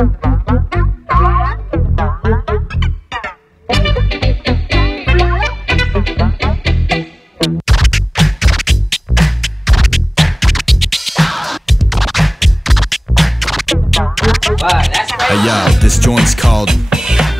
Hey yo, this joint's called,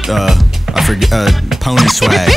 uh, I forget, uh, Pony Swag.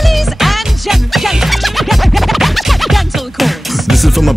This is for my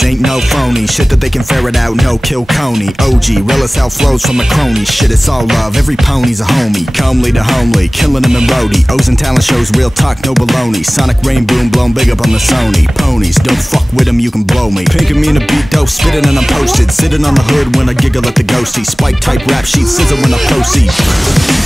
ain't no phony. Shit that they can ferret out, no Killconey. OG, real as hell flows from a crony. Shit, it's all love, every pony's a homie. Comely to homely, killing them in roadie. O's and talent shows, real talk, no baloney. Sonic Rainboom, blown big up on the Sony. Ponies, don't fuck with them, you can blow me. Pinkamena beat dope, spitting and I'm posted. Sitting on the hood when I giggle at the ghosty. Spike type rap sheet, scissor when I proceed.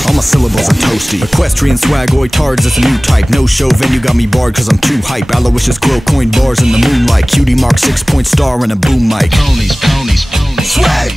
All my syllables are toasty. Equestrian swagoid tards is a new type. No show venue got me barred cause I'm too hype. Owloysius grill coin bars in the moonlight. Cutie mark six point star and a boom mic. Ponies, ponies, ponies. Swag.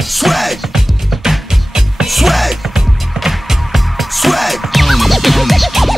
Swag. Swag. Swag. Ponies, ponies, ponies.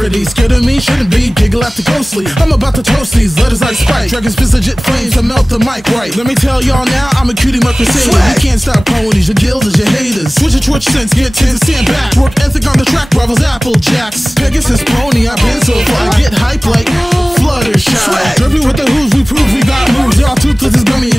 Scared of me, shouldn't be. Giggle at the ghostly. I'm about to toast these letters like spike. Dragons spits legit flames to melt the mic right. Let me tell y'all now, I'm a cutie mark crusader. You can't stop ponies, your Gildas your haters. Switch your twitch sense, get tense, stand back. Work ethic on the track, rivals Applejack's. Pegasus pony, I've been so far. I get hype like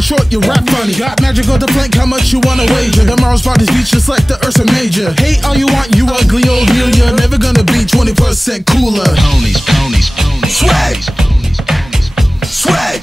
toothless is gummy and short, you rap funny. Got magic on the plank, how much you wanna wager? Tomorrow's spot is beach just like the Ursa Major. Hate all you want, you ugly old mule. You're never gonna be 20% cooler. Ponies, ponies, ponies. Swag. Ponies, ponies, ponies. Swag.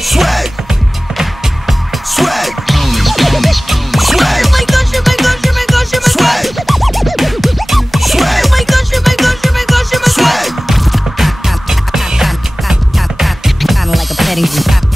Swag. Swag. Ponies, ponies, ponies. Swag. Oh my gosh, oh my gosh, oh my gosh, oh my Swag. gosh. Swag. Oh my gosh, oh my gosh, oh my gosh, oh my gosh. Swag. Kinda like a petting zoo.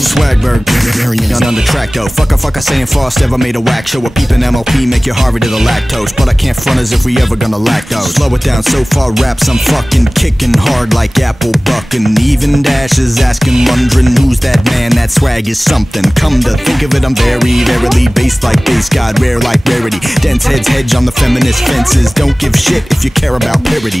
Swagberg, variant on the track though. Fuck a fuck a saying Faust ever made a whack show. A peeping MLP make you Harvey to the lactose. But I can't front as if we ever gonna lack those. Slow it down so far, raps I'm fucking kicking hard like apple bucking. Even Dash is asking, wondering who's that man. Swag is something. Come to think of it, I'm very, verily based like Based God, rare like rarity. Dense heads hedge on the feminist fences. Don't give shit if you care about parody.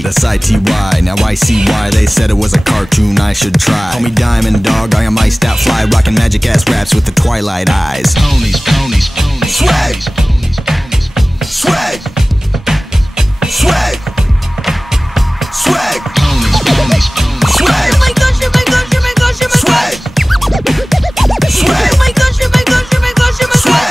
That's ITY, now I see why they said it was a cartoon I should try. Call me Diamond Dog, I am iced out fly, rocking magic ass raps with the twilight eyes. Ponies,